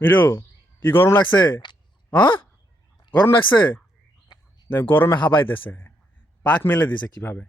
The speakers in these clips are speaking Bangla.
মিরু, কি গরম লাগছে? হ্যাঁ? গরম লাগছে? গরমে হাবাইতেছে। পাক মেলে দিছে কীভাবে?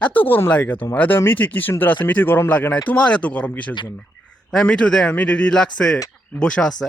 এত গরম লাগে কে তোমার? এত মিঠি কি সুন্দর আছে মিঠি গরম লাগে নাই। তোমার এত গরম কিসের জন্য? হ্যাঁ মিঠু, দেখ, মিঠি রিল্যাক্সে বসে আছে।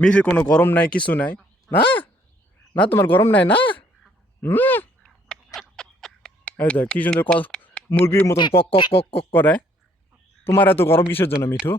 মিঠির কোনো গরম নাই, কিছু নাই। না? না, তোমার গরম নাই, না? হুম? এই দেখ, কি সুন্দর মুরগির মতন কক কক কক কক করে। তোমার এত গরম কিসের জন্য, মিঠু?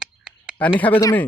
পানি খাবে তুমি?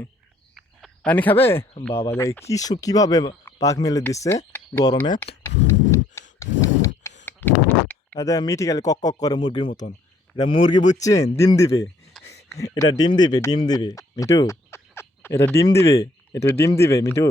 পানি খাবে? বাবা দেখ কি কীভাবে পাক মেলে দিচ্ছে গরমে? আচ্ছা মিঠি খালি কক কক করে মুরগির মতন। এটা মুরগি বুঝছেন ডিম দিবে। এটা ডিম দিবে ডিম দিবে। মিঠু, এটা ডিম দিবে, এটা ডিম দিবে, মিঠু।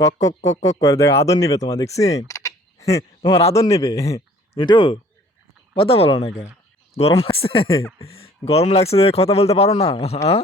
কক কক কক কক করে দেখ, আদর নিবে তোমার দেখছেন তোমার আদর নিবে। মিঠু, কথা বলো না কে? গরম লাগছে? গরম লাগছে কথা বলতে পারো না হ্যাঁ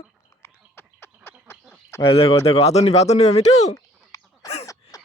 দেখো দেখো, আদর নিবে আদর নিবে, মিঠু।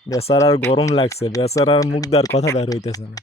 বেচারার গরম লাগছে, বেচারার মুখ দার কথা বের হইতেছে না।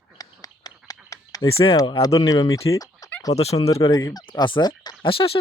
দেখছি, আদর নিবে মিঠি, কত সুন্দর করে আছে। আসো আসো।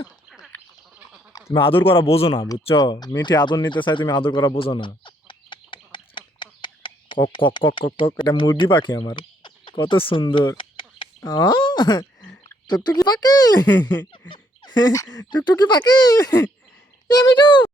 তুমি আদর করা বোঝো না, বুঝছ? মিঠি আদর নিতে চাই তুমি আদর করা বোঝো না। কক কক কক কক কক, এটা মুরগি পাখি আমার। কত সুন্দর। টুকটুকি পাখি। টুকটুকি পাখি। এ, মিঠু।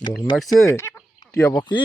গরম লাগছে? টিয়া পাখি,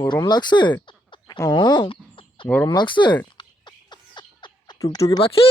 গরম লাগছে? ও গরম লাগছে? টুকটুকি পাখি?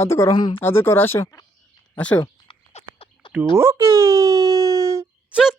আদর করো হুম আদর করো, আসো আসো। টুকি, চিত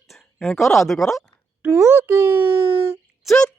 করো আদর করো। টুকি, চিত,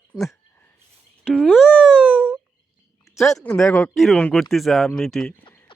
টু, চিত। দেখো, কীরকম করতেছে মিটি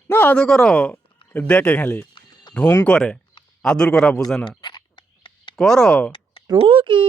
না আদর করো, দেখে খালি। ঢং করে, আদর করা বোঝে না। করো। টুকি।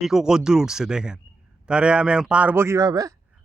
ইকো কদ্দুর উঠছে দেখেন। তারে আমি এখন পারব কীভাবে?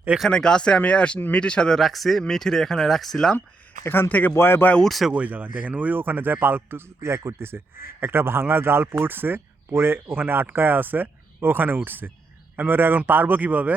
এখানে গাছে আমি মিঠির সাথে রাখছি মিঠির এখানে রাখছিলাম। এখান থেকে বয়ে বয়ে উঠছে কই জায়গা? দেখেন ওই ওখানে যায় পাল ইয়া করতেছে। একটা ভাঙা জাল পড়ছে পড়ে ওখানে আটকায় আছে ওখানে উঠছে। আমি ওরা এখন পারব কীভাবে?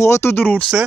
কত দূর উঠছে?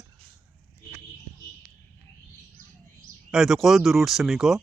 এই তো কত দূর উঠছে মিকো?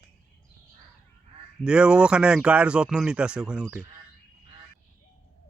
দিয়ে ও ওখানে গায়ের যত্ন নিতেছে ওখানে উঠে।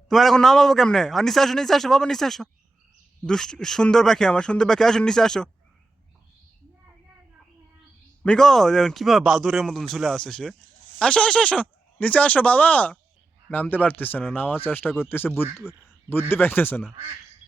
তোমার এখন নামাবো কেমনে? আর নিচে আসো নিচে আসো, বাবা, নিচে আসো। দুষ্ট, সুন্দর পাখি আমার, সুন্দর পাখি, আসো, নিচে আসো। মিকো দেখুন কীভাবে বাদুরের মতন চলে আসে সে। আসো আসো আসো, নিচে আসো, বাবা। নামতে পারতেছে না, নামার চেষ্টা করতেছে বুদ্ধি বুদ্ধি পাইতেছে না।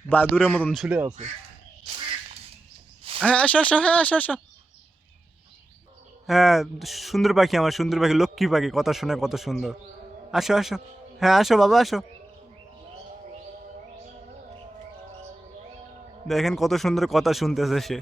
বাদুরের মতন ঝুলে আছে হ্যাঁ আসো আসো হ্যাঁ আসো আসো। হ্যাঁ সুন্দর পাখি আমার, সুন্দর পাখি। লক্ষ্মী পাখি, কথা শুনে কত সুন্দর। আসো আসো। হ্যাঁ আসো বাবা, আসো। দেখেন কত সুন্দর কথা শুনতেছে সে।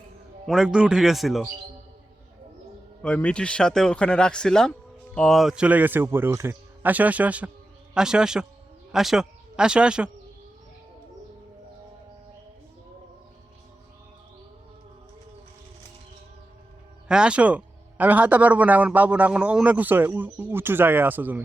অনেক দূর উঠে গেছিল। ওই মিঠির সাথে ওখানে রাখছিলাম, ও চলে গেছে উপরে উঠে। আসো আসো আসো। আসো আসো। আসো আসো আসো। হ্যাঁ আসো। আমি হাঁটা পারব না এখন পাবো না, এখন অনেক উঁচু উঁচু জায়গায় আসো তুমি।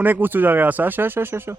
অনেক উঁচু জায়গায় আসো আসো আসো আসো আসো।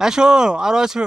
আসো, আরও আসো।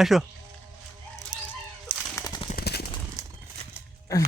আসো।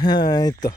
হ্যাঁ এই তো।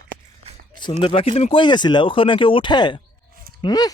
সুন্দর পাখি, তুমি কই গেছিলা? ওখানে কেউ ওঠে? হুম?